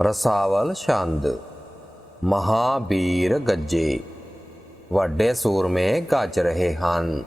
ਰਸਾਵਲ ਛੰਦ, ਮਹਾਬੀਰ ਗੱਜੇ, ਵੱਡੇ ਸੂਰਮੇ ਗੱਜ ਰਹੇ ਹਨ,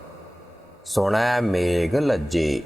ਸੁਣੈ ਮੇਘ ਲੱਜੇ।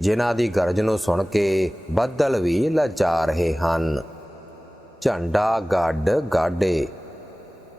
ਜਿਨ੍ਹਾਂ ਦੀ ਗਰਜ ਨੂੰ ਸੁਣ ਕੇ ਬੱਦਲ ਵੀ ਲੱਜਾ ਰਹੇ ਹਨ। ਝੰਡਾ ਗੱਡ ਗਾਡੇ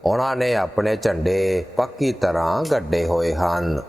ਉਹਨਾਂ ਨੇ ਆਪਣੇ ਝੰਡੇ ਪੱਕੀ ਤਰ੍ਹਾਂ ਗੱਡੇ ਹੋਏ ਹਨ।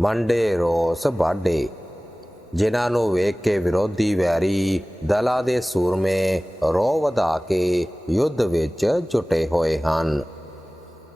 ਮੰਡੇ ਰੋਸ ਬਾਡੇ ਜਿਨ੍ਹਾਂ ਨੂੰ ਵੇਖ ਕੇ ਵਿਰੋਧੀ ਵੈਰੀ ਦਲਾਂ ਦੇ ਸੂਰਮੇ ਰੋ ਵਧਾ ਕੇ ਯੁੱਧ ਵਿੱਚ ਜੁਟੇ ਹੋਏ ਹਨ।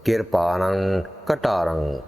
ਕਿਰਪਾਨੰ ਕਟਾਰੰ।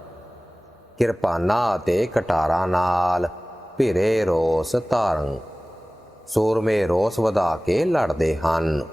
ਕਿਰਪਾਨਾ ਅਤੇ ਕਟਾਰਾਂ ਨਾਲ ਭਿਰੇ ਰੋਸ ਧਾਰੰ ਸੂਰਮੇ ਰੋਸ ਵਧਾ ਕੇ ਲੜਦੇ ਹਨ।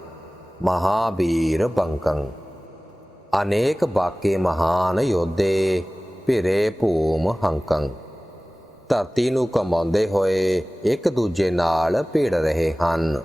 ਮਹਾਬੀਰ ਬੰਕੰ। ਅਨੇਕ ਬਾਕੇ ਮਹਾਨ ਯੋਧੇ ਭਿਰੇ ਭੂਮ ਹੰਕੰ। ਧਰਤੀ ਨੂੰ ਕਮਾਉਂਦੇ ਹੋਏ ਇੱਕ ਦੂਜੇ ਨਾਲ ਭਿੜ ਰਹੇ ਹਨ।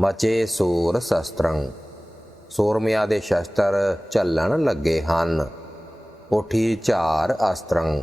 ਮਚੇ ਸੂਰ ਸ਼ਸਤਰੰ। ਸੂਰਮਿਆਂ ਦੇ ਸ਼ਸਤਰ ਚੱਲਣ ਲੱਗੇ ਹਨ। ਉਠੀ ਝਾਰ ਅਸਤਰੰ।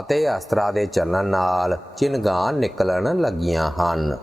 ਅਤੇ ਅਸਤਰਾ ਦੇ ਚੱਲਣ ਨਾਲ ਚਿਨਗਾਂ ਨਿਕਲਣ ਲੱਗੀਆਂ ਹਨ।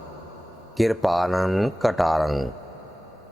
ਕਿਰਪਾਨੰ ਕਟਾਰੰ।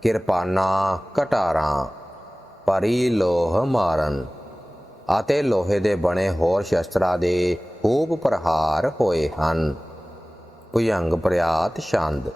ਕਿਰਪਾਨਾ ਕਟਾਰਾਂ। ਪਰੀ ਲੋਹ ਮਾਰਨ। ਅਤੇ ਲੋਹੇ ਦੇ ਬਣੇ ਹੋਰ ਸ਼ਸਤਰਾਂ ਦੇ ਖੂਬ ਪ੍ਰਹਾਰ ਹੋਏ ਹਨ। ਭੁਯੰਗ ਪ੍ਰਿਆਤ ਛੰਦ।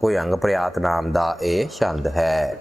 ਭੁਯੰਗ ਪ੍ਰਿਆਤ ਨਾਮ ਦਾ ਇਹ ਛੰਦ ਹੈ।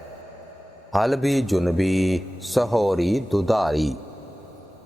ਹਲਬੀ ਜੁਨਬੀ ਸਹੋਰੀ ਦੁਧਾਰੀ।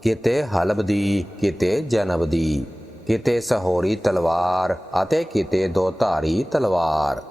ਕਿਤੇ ਹਲਬ ਦੀ, ਕਿਤੇ ਜਨਬ ਦੀ। ਕਿਤੇ ਸਹੋਰੀ ਤਲਵਾਰ ਅਤੇ ਕਿਤੇ ਦੋ ਧਾਰੀ ਤਲਵਾਰ।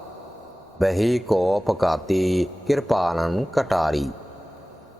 ਬਹੀ ਕੋਪ ਕਾਤੀ ਕਿਰਪਾਨਨ ਕਟਾਰੀ।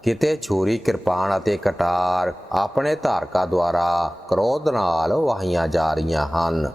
ਕਿਤੇ ਛੁਰੀ, ਕਿਰਪਾਨ ਅਤੇ ਕਟਾਰ ਆਪਣੇ ਧਾਰਕਾ ਦੁਆਰਾ ਕ੍ਰੋਧ ਨਾਲ ਵਾਹੀਆਂ ਜਾ ਰਹੀਆਂ ਹਨ।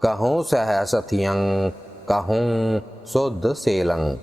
ਕਹੂੰ ਸਹਸਥੀਆਂ ਕਹੂੰ ਸੁਧ ਸੇਲੰ।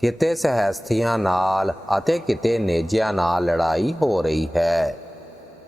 ਕਿਤੇ ਸਹਸਥੀਆਂ ਨਾਲ ਅਤੇ ਕਿਤੇ ਨੇਜਿਆਂ ਨਾਲ ਲੜਾਈ ਹੋ ਰਹੀ ਹੈ।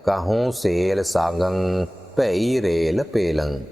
ਕਹੂੰ ਸੇਲ ਸੰਗੰ, ਭਈ ਰੇਲ ਪੇਲੰ।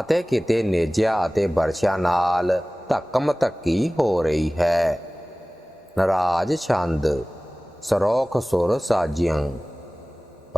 ਅਤੇ ਕਿਤੇ ਨੇਜਿਆ ਅਤੇ ਬਰਸ਼ਾ ਨਾਲ ਧੱਕਮ ਧੱਕੀ ਹੋ ਰਹੀ ਹੈ। ਨਰਾਜ ਛੰਦ, ਸਰੋਖ ਸੁਰ ਸਾਜਿਆਂ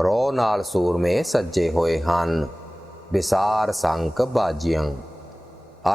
ਰੋ ਨਾਲ ਸੂਰਮੇ ਸੱਜੇ ਹੋਏ ਹਨ, ਵਿਸਾਰ ਸੰਕ ਬਾਜੀਆਂ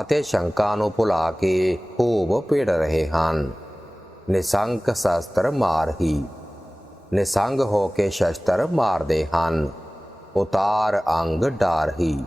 ਅਤੇ ਸ਼ੰਕਾ ਨੂੰ ਭੁਲਾ ਕੇ ਖੂਬ ਭਿੜ ਰਹੇ ਹਨ। ਨਿਸੰਕ ਸ਼ਸਤਰ ਮਾਰ ਹੀ, ਨਿਸੰਗ ਹੋ ਕੇ ਸ਼ਸਤਰ ਮਾਰਦੇ ਹਨ। ਉਤਾਰ ਅੰਗ ਡਾਰਹੀ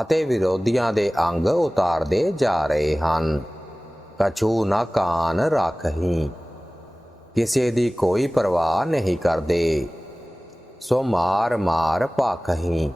ਅਤੇ ਵਿਰੋਧੀਆਂ ਦੇ ਅੰਗ ਉਤਾਰਦੇ ਜਾ ਰਹੇ ਹਨ। ਕਛੂ ਨਾ ਕਾਨ ਰੱਖਹੀ। ਕਿਸੇ ਦੀ ਕੋਈ ਪਰਵਾਹ ਨਹੀਂ ਕਰਦੇ। ਸੋ ਮਾਰ ਮਾਰ ਭਖਹੀ।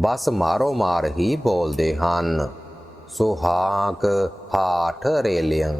ਬਸ ਮਾਰੋ ਮਾਰ ਹੀ ਬੋਲਦੇ ਹਨ। ਸੁਹਾਕ ਹਾਠ ਰੇਲਿਆਂ।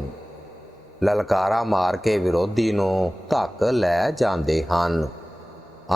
ਲਲਕਾਰਾ ਮਾਰ ਕੇ ਵਿਰੋਧੀ ਨੂੰ ਧੱਕ ਲੈ ਜਾਂਦੇ ਹਨ।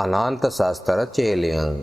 ਅਨੰਤ ਸ਼ਸਤਰ ਚੇਲਿਆਂ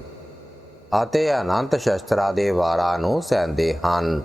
ਅਤੇ ਅਨੰਤ ਸ਼ਸਤਰਾਂ ਦੇ ਵਾਰਾਂ ਨੂੰ ਸਹਿੰਦੇ ਹਨ।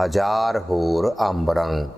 ਹਜ਼ਾਰ ਹੂਰ ਅੰਬਰੰ,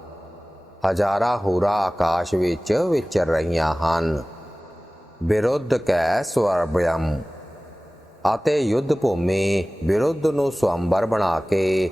ਹਜ਼ਾਰਾਂ ਹੂਰਾ ਆਕਾਸ਼ ਵਿੱਚ ਵਿਚਰ ਰਹੀਆਂ ਹਨ। ਵਿਰੁੱਧ ਕੈ ਸਵਰਬਯਮ ਅਤੇ ਯੁੱਧ ਭੂਮੀ ਵਿਰੁੱਧ ਨੂੰ ਸਵੰਬਰ ਬਣਾ ਕੇ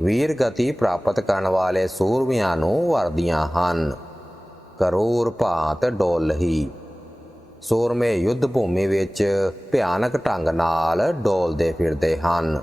ਵੀਰ ਗਤੀ ਪ੍ਰਾਪਤ ਕਰਨ ਵਾਲੇ ਸੂਰਮਿਆਂ ਨੂੰ ਵਰਦੀਆਂ ਹਨ। ਕਰੂਰ ਭਾਂਤ ਡੋਲਹੀ ਸੂਰਮੇ ਯੁੱਧ ਭੂਮੀ ਵਿੱਚ ਭਿਆਨਕ ਢੰਗ ਨਾਲ ਡੋਲਦੇ ਫਿਰਦੇ ਹਨ।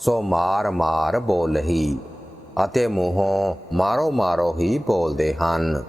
ਸੋ ਮਾਰ ਮਾਰ ਬੋਲਹੀ ਅਤੇ ਮੂੰਹੋਂ ਮਾਰੋ ਮਾਰੋ ਹੀ ਬੋਲਦੇ ਹਨ।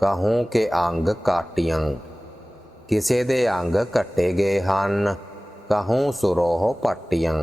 ਕਹੂੰ ਕਿ ਅੰਗ ਕਾਟੀਆਂ, ਕਿਸੇ ਦੇ ਅੰਗ ਕੱਟੇ ਗਏ ਹਨ। ਕਹੂੰ ਸੁਰੋਹ ਪੱਟੀਆਂ,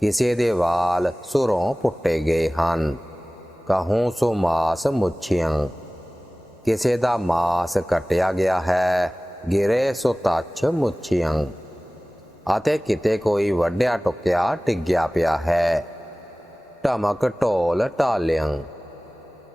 ਕਿਸੇ ਦੇ ਵਾਲ ਸੁਰੋਂ ਪੁੱਟੇ ਗਏ ਹਨ। ਕਹੂੰ ਸੋ ਮਾਸ ਮੁੱਛੀਆਂ, ਕਿਸੇ ਦਾ ਮਾਸ ਕਟਿਆ ਗਿਆ ਹੈ, ਗਿਰੇ ਸੋ ਤੱਛ ਮੁੱਛੀਆਂ। ਅਤੇ ਕਿਤੇ ਕੋਈ ਵੱਡਿਆ ਟੁਕਿਆ ਟਿੱਗਿਆ ਪਿਆ ਹੈ। ਢਮਕ ਢੋਲ ਢਾਲਿਆਂ,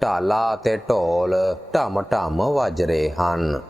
ਢਾਲਾ ਅਤੇ ਢੋਲ ਢਮ ਢਮ ਵੱਜ ਰਹੇ ਹਨ।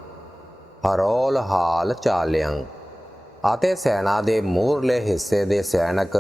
ਹਰੋਲ ਹਾਲ ਚਾਲਿਆਂ ਅਤੇ ਸੈਨਾ ਦੇ ਮੂਰਲੇ ਹਿੱਸੇ ਦੇ ਸੈਨਿਕ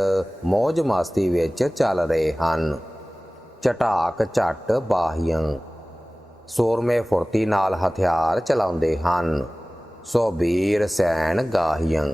ਮौज ਮਸਤੀ ਵਿੱਚ ਚੱਲ ਰਹੇ ਹਨ। ਚਟਾਕ ਝੱਟ ਬਾਹੀਆਂ ਸੂਰਮੇ ਫੁਰਤੀ ਨਾਲ ਹਥਿਆਰ ਚਲਾਉਂਦੇ ਹਨ। ਸੋ ਵੀਰ ਸੈਨ ਗਾਹੀਆਂ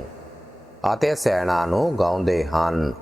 ਅਤੇ ਸੈਣਾ ਨੂੰ ਗਾਉਂਦੇ ਹਨ।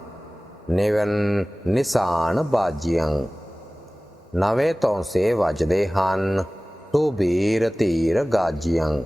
ਨਿਵਨ ਨਿਸ਼ਾਨ ਬਾਜੀਆਂ। ਨਵੇਂ ਤੌਂਸੇ ਵੱਜਦੇ ਹਨ। ਤੂੰ ਵੀਰ ਧੀਰ ਗਾਜੀਆਂ।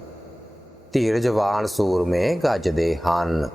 ਧੀਰ ਜਵਾਨ ਸੂਰਮੇ ਗੱਜਦੇ ਹਨ।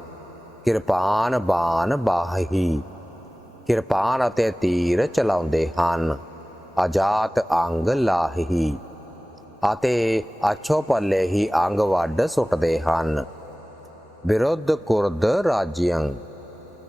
ਕਿਰਪਾਨ ਬਾਨ ਬਾਹੀ। ਕਿਰਪਾਨ ਅਤੇ ਤੀਰ ਚਲਾਉਂਦੇ ਹਨ। ਆਜ਼ਾਤ ਅੰਗ ਲਾਹੀ। ਅਤੇ ਅਛੋ ਪੱਲੇ ਹੀ ਅੰਗ ਵੱਢ ਸੁੱਟਦੇ ਹਨ। ਵਿਰੁੱਧ ਕੁਰਦ ਰਾਜਿਅੰ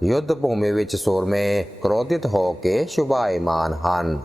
ਯੁੱਧ ਭੂਮੀ ਵਿੱਚ ਸੂਰਮੇ ਕ੍ਰੋਧਿਤ ਹੋ ਕੇ ਸ਼ੁਭਾਇਮਾਨ ਹਨ।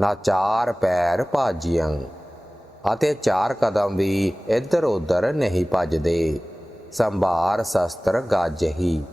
ਨਾ ਚਾਰ ਪੈਰ ਭਾਜਿਅੰ ਅਤੇ ਚਾਰ ਕਦਮ ਵੀ ਇੱਧਰ ਉੱਧਰ ਨਹੀਂ ਭੱਜਦੇ। ਸੰਭਾਰ ਸ਼ਸਤਰ ਗੱਜਹੀ।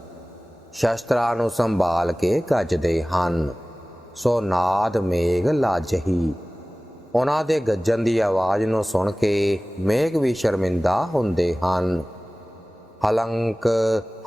ਸ਼ਸਤਰਾਂ ਨੂੰ ਸੰਭਾਲ ਕੇ ਗੱਜਦੇ ਹਨ। ਸੋ ਨਾਦ ਮੇਘ ਲਾਜਹੀ। ਉਹਨਾਂ ਦੇ ਗੱਜਣ ਦੀ ਆਵਾਜ਼ ਨੂੰ ਸੁਣ ਕੇ ਮੇਘ ਵੀ ਸ਼ਰਮਿੰਦਾ ਹੁੰਦੇ ਹਨ। ਹਲੰਕ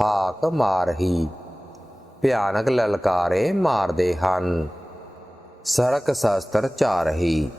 ਹਾਕ ਮਾਰਹੀ, ਭਿਆਨਕ ਲਲਕਾਰੇ ਮਾਰਦੇ ਹਨ। ਸੜਕ ਸ਼ਸਤਰ ਚਾਰਹੀ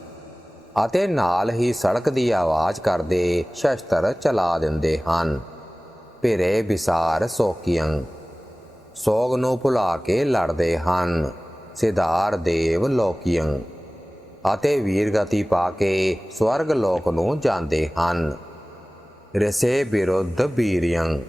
ਅਤੇ ਨਾਲ ਹੀ ਸੜਕ ਦੀ ਆਵਾਜ਼ ਕਰਦੇ ਸ਼ਸਤਰ ਚਲਾ ਦਿੰਦੇ ਹਨ। ਭਿਰੇ ਵਿਸਾਰ ਸੋਕੀਆਂ ਸੋਗ ਨੂੰ ਭੁਲਾ ਕੇ ਲੜਦੇ ਹਨ। ਸਿਧਾਰ ਦੇਵ ਲੋਕੀਆਂ ਅਤੇ ਵੀਰਗਤੀ ਪਾ ਕੇ ਸਵਰਗ ਲੋਕ ਨੂੰ ਜਾਂਦੇ ਹਨ। ਰਸੇ ਵਿਰੁੱਧ ਵੀਰਿਯੰ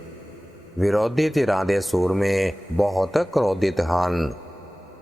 ਵਿਰੋਧੀ ਧਿਰਾਂ ਦੇ ਸੂਰਮੇ ਬਹੁਤ ਕ੍ਰੋਧਿਤ ਹਨ।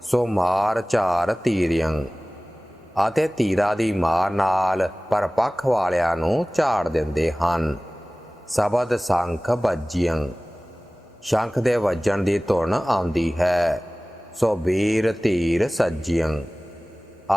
ਸੋ ਮਾਰ ਝਾਰ ਤੀਰਿਯੰ ਅਤੇ ਤੀਰਾ ਦੀ ਮਾਰ ਨਾਲ ਪਰਪੱਖ ਵਾਲਿਆਂ ਨੂੰ ਝਾੜ ਦਿੰਦੇ ਹਨ। ਸ਼ਬਦ ਸੰਖ ਵੱਜਿਯੰ ਸ਼ੰਖ ਦੇ ਵੱਜਣ ਦੀ ਧੁਨ ਆਉਂਦੀ ਹੈ। ਸੋ ਵੀਰ ਧੀਰ ਸੱਜਿਯੰ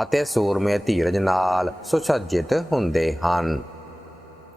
ਅਤੇ ਸੂਰਮੇ ਧੀਰਜ ਨਾਲ ਸੁਸੱਜਿਤ ਹੁੰਦੇ ਹਨ।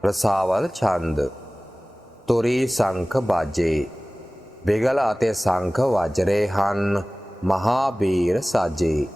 ਰਸਾਵਲ ਛੰਦ, ਤੁਰੀ ਸੰਖ ਬਾਜੇ, ਬਿਗਲ ਅਤੇ ਸੰਖ ਵੱਜ ਰਹੇ ਹਨ, ਮਹਾਬੀਰ ਸਾਜੇ,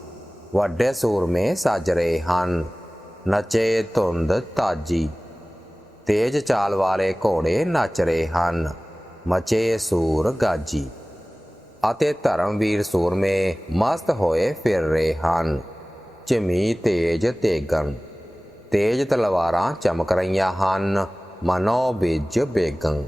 ਵੱਡੇ ਸੂਰਮੇ ਸਾਜ ਰਹੇ ਹਨ, ਨਚੇ ਧੁੰਦ ਤਾਜੀ, ਤੇਜ ਚਾਲ ਵਾਲੇ ਘੋੜੇ ਨੱਚ ਰਹੇ ਹਨ, ਮਚੇ ਸੂਰ ਗਾਜੀ, ਅਤੇ ਧਰਮਵੀਰ ਸੂਰਮੇ ਮਸਤ ਹੋਏ ਫਿਰ ਰਹੇ ਹਨ, ਝਮੀ ਤੇਜ ਤੇਗਨ ਤੇਜ ਤਲਵਾਰਾਂ ਚਮਕ ਰਹੀਆਂ ਹਨ। ਮਨੋ ਬਿਜ ਬੇਗੰ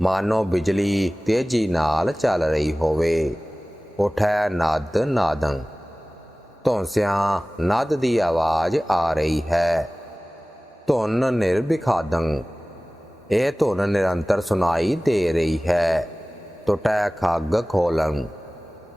ਮਾਨੋ ਬਿਜਲੀ ਤੇਜ਼ੀ ਨਾਲ ਚੱਲ ਰਹੀ ਹੋਵੇ। ਉਠੈ ਨਦ ਨਾਦੰ, ਧੌਂਸਿਆਂ ਨਦ ਦੀ ਆਵਾਜ਼ ਆ ਰਹੀ ਹੈ। ਧੁਨ ਨਿਰਵਿਖਾਦੰ ਇਹ ਧੁਨ ਨਿਰੰਤਰ ਸੁਣਾਈ ਦੇ ਰਹੀ ਹੈ। ਟੁੱਟੈ ਖੱਗ ਖੋਲਣ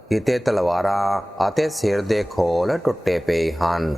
ਕਿਤੇ ਤਲਵਾਰਾਂ ਅਤੇ ਸਿਰ ਦੇ ਖੋਲ ਟੁੱਟੇ ਪਏ ਹਨ।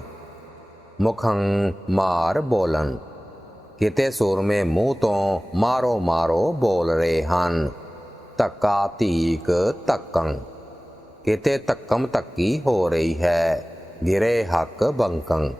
ਮੁਖੰ ਮਾਰ ਬੋਲਣ ਕਿਤੇ ਸੂਰਮੇ ਮੂੰਹ ਤੋਂ ਮਾਰੋ ਮਾਰੋ ਬੋਲ ਰਹੇ ਹਨ। ਧੱਕਾ ਧੀਕ ਧੱਕੰ। ਕਿਤੇ ਧੱਕਮ ਧੱਕੀ ਹੋ ਰਹੀ ਹੈ, ਗਿਰੇ ਹੱਕ ਬੰਕੰ।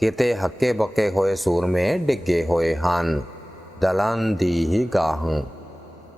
ਕਿਤੇ ਹੱਕੇ ਬੱਕੇ ਹੋਏ ਸੂਰਮੇ ਡਿੱਗੇ ਹੋਏ ਹਨ, ਦਲਨ ਦੀ ਹੀ ਗਾਹੰ।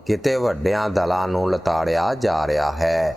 ਕਿਤੇ ਵੱਡਿਆਂ ਦਲਾਂ ਨੂੰ ਲਤਾੜਿਆ ਜਾ ਰਿਹਾ ਹੈ,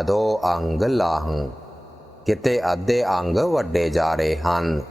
ਅਦੋ ਅੰਗ ਲਾਹੰ। ਕਿਤੇ ਅੱਧੇ ਅੰਗ ਵੱਡੇ ਜਾ ਰਹੇ ਹਨ।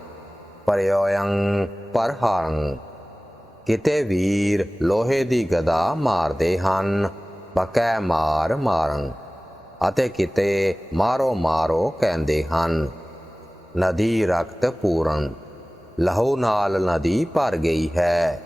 ਪਰਿਯੋਯੰ ਪਰਹਾਰੰ। ਕਿਤੇ ਵੀਰ ਲੋਹੇ ਦੀ ਗਦਾ ਮਾਰਦੇ ਹਨ, ਬਕੈ ਮਾਰ ਮਾਰੰ, ਅਤੇ ਕਿਤੇ ਮਾਰੋ ਮਾਰੋ ਕਹਿੰਦੇ ਹਨ। ਨਦੀ ਰਕਤ ਪੂਰਨ ਲਹੂ ਨਾਲ ਨਦੀ ਭਰ ਗਈ ਹੈ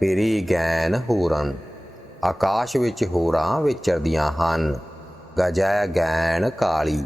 ਪਿਰੀ ਗੈਨ ਹੂਰਨ ਆਕਾਸ਼ ਵਿੱਚ ਹੂਰਾਂ ਵਿਚਰਦੀਆਂ ਹਨ, ਗਜੈ ਗੈਣ ਕਾਲੀ।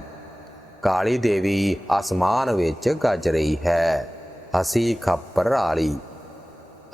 ਕਾਲੀ ਦੇਵੀ ਅਸਮਾਨ ਵਿੱਚ ਗੱਜ ਰਹੀ ਹੈ। ਹਸੀ ਖੱਪਰ ਵਾਲੀ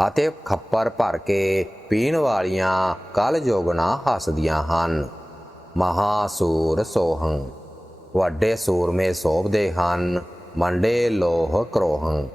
ਅਤੇ ਖੱਪਰ ਭਰ ਕੇ ਪੀਣ ਵਾਲੀਆਂ ਕਲ ਜੋਗਣਾ ਹੱਸਦੀਆਂ ਹਨ। ਮਹਾਸੂਰ ਸੋਹੰ, ਵੱਡੇ ਸੂਰਮੇ ਸੋਭਦੇ ਹਨ, ਮੰਡੇ ਲੋਹ ਕਰੋਹੰ,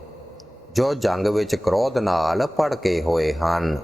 ਜੋ ਜੰਗ ਵਿੱਚ ਕ੍ਰੋਧ ਨਾਲ ਭੜਕੇ ਹੋਏ ਹਨ।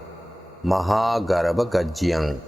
ਮਹਾਗਰਭ ਗੱਜਿਯੰ,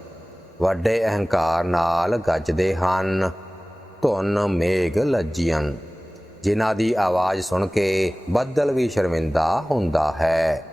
ਵੱਡੇ ਅਹੰਕਾਰ ਨਾਲ ਗੱਜਦੇ ਹਨ। ਧੁਨ ਮੇਘ ਲੱਜੀਆਂ ਜਿਨ੍ਹਾਂ ਦੀ ਆਵਾਜ਼ ਸੁਣ ਕੇ ਬੱਦਲ ਵੀ ਸ਼ਰਮਿੰਦਾ ਹੁੰਦਾ ਹੈ।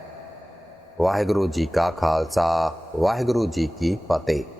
ਵਾਹਿਗੁਰੂ ਜੀ ਕਾ ਖਾਲਸਾ, ਵਾਹਿਗੁਰੂ ਜੀ ਕੀ ਫਤਿਹ।